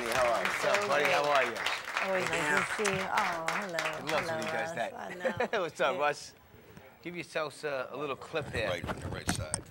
Johnny. How are you? What's up, buddy? How are you? Always nice to see you. Oh, hello. He loves hello, when he does that. I know. What's up, Yeah. Russ? Give yourselves uh, a little clip there. Right on the right side.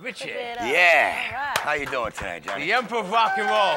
Richard, Keep it up. Yeah. All right. How you doing tonight, Johnny? the emperor of rock and roll.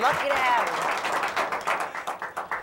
Lucky to have you.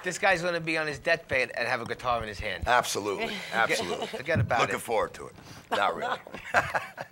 This guy's gonna be on his deathbed and have a guitar in his hand. Absolutely. Absolutely. Forget about Looking it. Looking forward to it. Not really.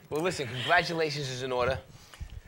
Well, listen, congratulations is in order.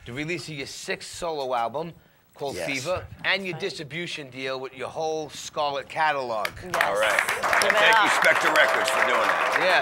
The release of your sixth solo album called Yes. Fever and your distribution deal with your whole Scarlet catalog. Yes. All right. Give it Thank you. Spectre Records, for doing that. Yeah.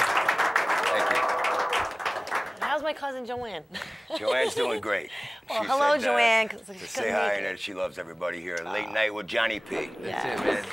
Thank you. How's my cousin Joanne? Joanne's doing great. Well, She hello, said, uh, To say hi and that she loves everybody here. Late night with Johnny P. That's Yeah. it, man.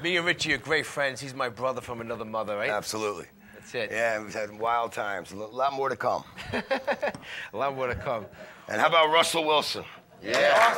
Me and Richie are great friends. He's my brother from another mother, right? Absolutely. That's it. Yeah, we've had wild times. A lot more to come. A lot more to come. And how about Russell Wilson? Yeah.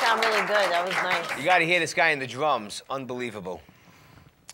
Sound really good. That was nice. You got to hear this guy in the drums. Unbelievable.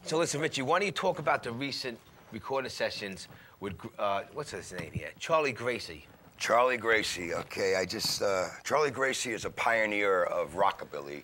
So listen, Richie, why don't you talk about the recent recording sessions with, uh, what's his name here? Charlie Gracie. Charlie Gracie. Okay, I just uh, Charlie Gracie is a pioneer of rockabilly.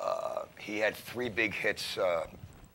Uh, he had three big hits uh,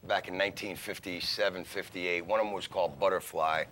back in 1957, 58. One of them was called Butterfly.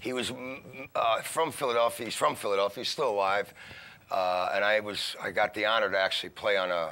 He was mm, uh, from Philadelphia. He's from Philadelphia. He's still alive. Uh, and I was I got the honor to actually play on a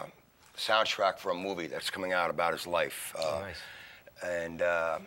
soundtrack for a movie that's coming out about his life. Uh, nice. And uh,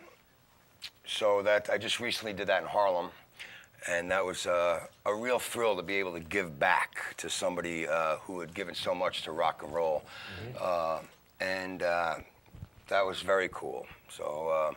so that I just recently did that in Harlem, and that was uh, a real thrill to be able to give back to somebody uh, who had given so much to rock and roll, uh, and uh, that was very cool. So uh,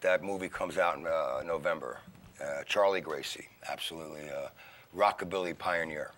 that movie comes out in uh, November. Uh, Charlie Gracie, absolutely a rockabilly pioneer.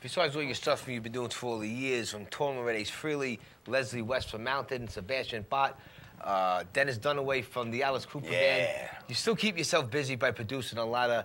Besides all your stuff you've been doing for all the years, from with Ace Frehley, Leslie West from Mountain, Sebastian Bach, uh, Dennis Dunaway from the Alice Cooper Band. You still keep yourself busy by producing a lot of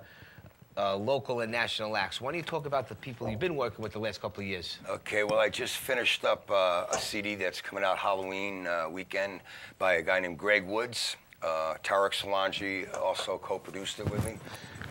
uh, local and national acts. Why don't you talk about the people you've been working with the last couple of years? Okay, well, I just finished up uh, a CD that's coming out Halloween uh, weekend by a guy named Greg Woods. Uh, Tarek Solangi also co-produced it with me.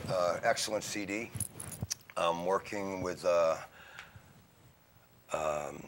Uh, excellent CD. I'm working with uh, um,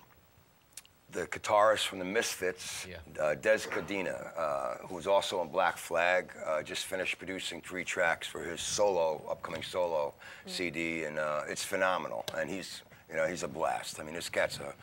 the guitarist from the Misfits, Yeah. uh, Dez Cadena, uh, was also in Black Flag, uh, just finished producing three tracks for his solo, upcoming solo CD, and uh, it's phenomenal. And he's, you know, he's a blast. I mean, this cat's a,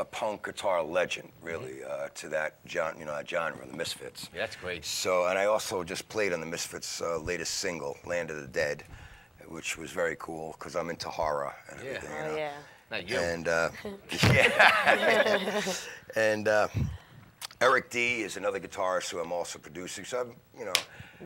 a punk guitar legend, really, uh, to that genre, you know, that genre, the Misfits. Yeah, that's great. So, and I also just played on the Misfits' uh, latest single, "Land of the Dead," which was very cool because I'm into horror and Yeah. everything. you Oh, yeah. Not you. And uh, yeah, and uh, Eric D is another guitarist who I'm also producing. So I'm, you know,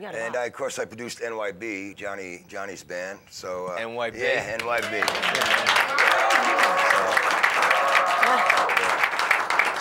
You and. I, of course I produced NYB, Johnny Johnny's band. So uh, NYB? yeah, NYB.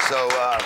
So uh,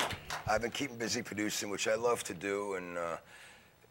I've been keeping busy producing, which I love to do, and uh,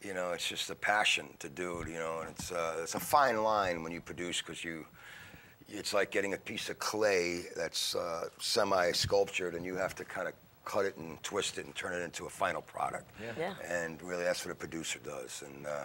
you know, it's just a passion to do it. You know, and it's uh, it's a fine line when you produce because you. It's like getting a piece of clay that's uh, semi-sculptured, and you have to kind of cut it and twist it and turn it into a final product. Yeah. Yeah. And really, that's what a producer does. And uh,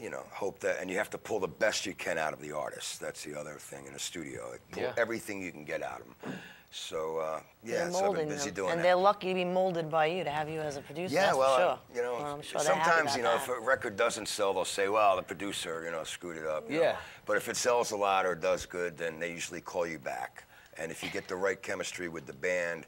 you know, hope that, and you have to pull the best you can out of the artist. That's the other thing in a studio. Like, pull Yeah. everything you can get out of them. So uh, yeah, They're so I've been busy them. doing and that. they're lucky to be molded by you to have you as a producer. Yeah, that's well, for sure. you know, Well, I'm sure sometimes you know about if a record doesn't sell, they'll say, "Well, the producer, you know, screwed it up." you know. Yeah. But if it sells a lot or does good, then they usually call you back. And if you get the right chemistry with the band,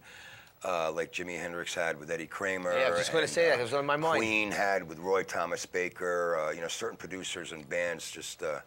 uh, like Jimi Hendrix had with Eddie Kramer, Yeah, I was just gonna and, say that. uh, It was on my mind. Queen had with Roy Thomas Baker. Uh, you know, certain producers and bands just, uh,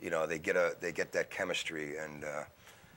you know, they get a they get that chemistry, and uh,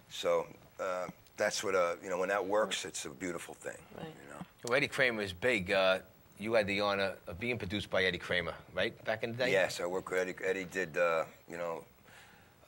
so. Uh, that's what uh, you know. When that works, it's a beautiful thing. Right. You know. Well, Eddie Kramer is big. Uh, you had the honor of being produced by Eddie Kramer, right? Back in the day? Yes, I worked with Eddie. Eddie did, uh, you know,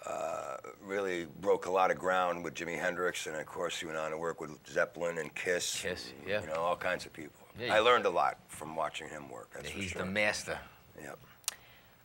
uh, really broke a lot of ground with Jimi Hendrix, and of course, he went on to work with Zeppelin and Kiss. Kiss, and, yeah. You know, all kinds of people. Yeah, I learned a lot from watching him work. That's for He's sure. the master. Yep.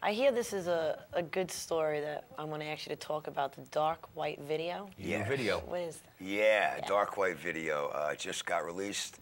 I hear this is a, a good story that I'm going to ask you to talk about the dark white video. Yeah, Yes. video. What is that? Yeah, Yeah. Dark White video uh, just got released,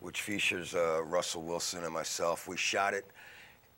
which features uh, Russell Wilson and myself. We shot it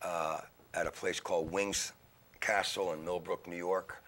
uh, at a place called Wings Castle in Millbrook, New York.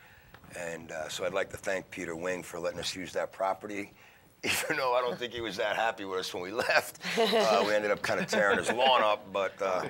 And uh, so I'd like to thank Peter Wing for letting us use that property. Even though I don't think he was that happy with us when we left, uh, we ended up kind of tearing his lawn up. But uh,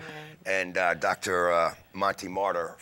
and uh, Dr. Uh, Monty Martyr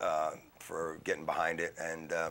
uh, for getting behind it, and uh,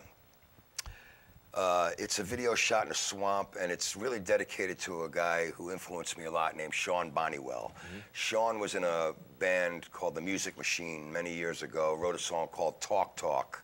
uh, it's a video shot in a swamp, and it's really dedicated to a guy who influenced me a lot named Sean Bonniwell. Sean was in a band called The Music Machine many years ago, wrote a song called Talk Talk,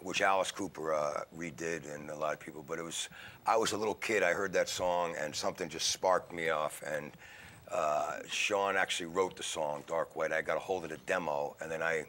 which Alice Cooper uh, redid and a lot of people. But it was, I was a little kid, I heard that song, and something just sparked me off. And uh, Sean actually wrote the song Dark White. I got a hold of the demo, and then I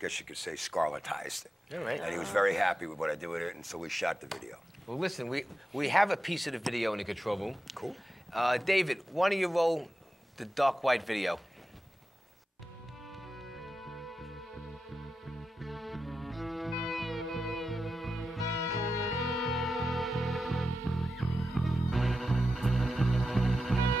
guess you could say scarletized it. All right. And he was very happy with what I did with it, and so we shot the video. Well, listen, we, we have a piece of the video in the control room. Cool. Uh, David, why don't you roll the dark white video?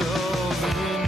Of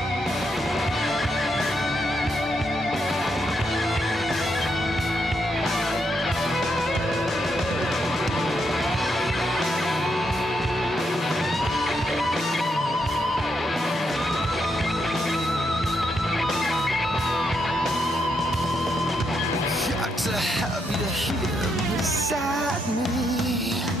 to have you here beside me.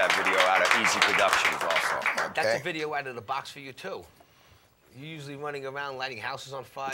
That video out of Easy Productions also. That's a video out of the box for you too. You're usually running around lighting houses on fire,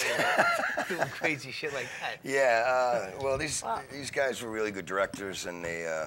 doing crazy shit like that. Yeah, uh, well, these these guys were really good directors, and they, uh,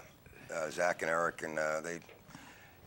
uh, Zach and Eric, and uh, they,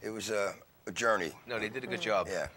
it was a, a journey. No, they did a good job. Yeah.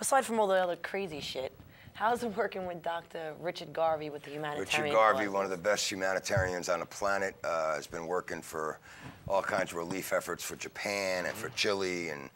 Aside from all the other crazy shit, how's it working with Dr. Richard Garvey with the humanitarian? Richard Garvey, causes? one of the best humanitarians on the planet, uh, has been working for all kinds of relief efforts for Japan and for Chile, and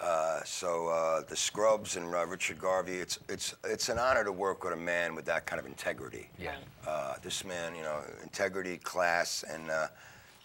uh, so uh, the Scrubs and uh, Richard Garvey. It's it's it's an honor to work with a man with that kind of integrity. Yeah. Uh, this man, you know, integrity, class, and uh,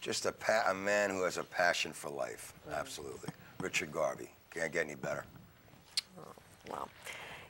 just a pa- a man who has a passion for life. Absolutely, Richard Garvey. Can't get any better. Wow.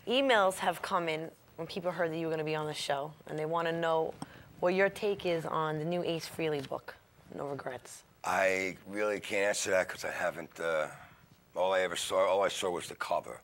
Emails have come in when people heard that you were going to be on the show, and they want to know what your take is on the new Ace Frehley book, No Regrets. I really can't answer that because I haven't. Uh, all I ever saw, all I saw was the cover.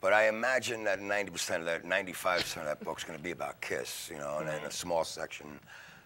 But I imagine that 90% of that, 95% of that book's going to be about Kiss, you know, and then a small section,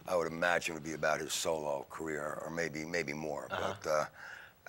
I would imagine, would be about his solo career, or maybe maybe more. But uh,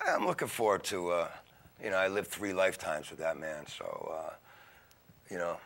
I'm looking forward to. Uh, you know, I lived three lifetimes with that man, so uh, you know.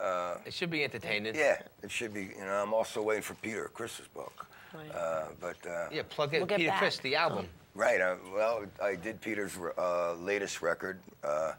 Uh, It should be entertaining. yeah, it should be. You know, I'm also waiting for Peter Criss's book. Right. Uh, but uh, Yeah, plug in We'll Peter. Criss, the album. Right. Uh, well, I did Peter's uh, latest record. Uh,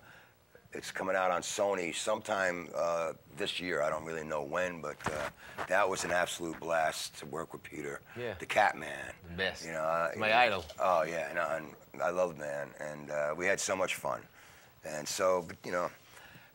it's coming out on Sony sometime uh, this year. I don't really know when, but uh, that was an absolute blast to work with Peter. Yeah. The Cat Man. The best. You know, uh, My you know- idol. Oh yeah, and, and I love the man, and uh, we had so much fun, and so but, you know,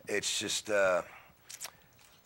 it's just.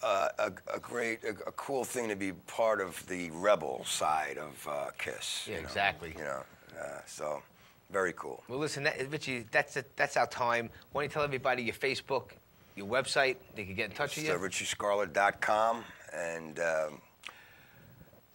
Uh, uh, a, a great, a, a cool thing to be part of the rebel side of uh, Kiss. Yeah, you know, exactly. You know, uh, so very cool. Well, listen, that, Richie, that's it, that's our time. Why don't you tell everybody your Facebook, your website, they can get in touch It's with uh, you. RichieScarlet.com and um,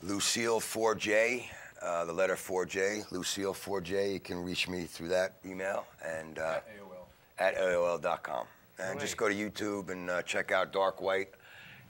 Lucille4J, uh, the letter 4J, Lucille4J. You can reach me through that email and uh, at AOL.com. And just go to YouTube and uh, check out Dark White.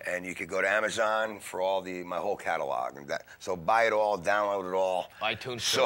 And you could go to Amazon for all the my whole catalog. And that, so buy it all, download it all. iTunes. So.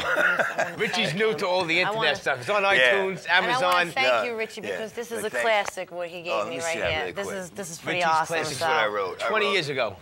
Richie's new to all the internet wanna- stuff. It's on Yeah. iTunes, And I Amazon. thank Yeah, you, Richie, yeah. because this is But a thanks. classic what he gave Oh, me me right see that here. really this quick. is this is pretty Richie's awesome. classics so. what I wrote. I 20 wrote- years ago.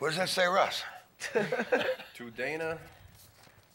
What does that say, Russ? To Dana,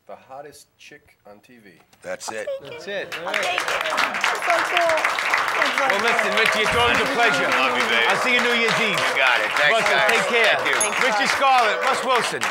the hottest chick on TV. That's it. That's it. All I'll right. take it. That's so cool. That's so Well, listen, Richie, it's always a pleasure. Love you, baby. I'll see you New Year's Eve. You got it. Thanks, Russell, guys. take care. Thank you. Thanks, Richie Scarlet, Russ Wilson.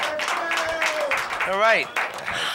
All right.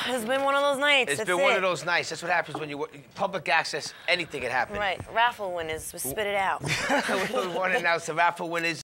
It's been one of those nights. It's That's been one of those nights. That's what happens when you public access. Anything can happen. Right, raffle winners, We spit it out. we want to announce the raffle winners.